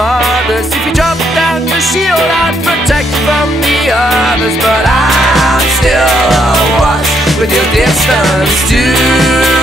mothers. If you drop down your shield, I'd protect from the others. But I'm still awash with your distance too.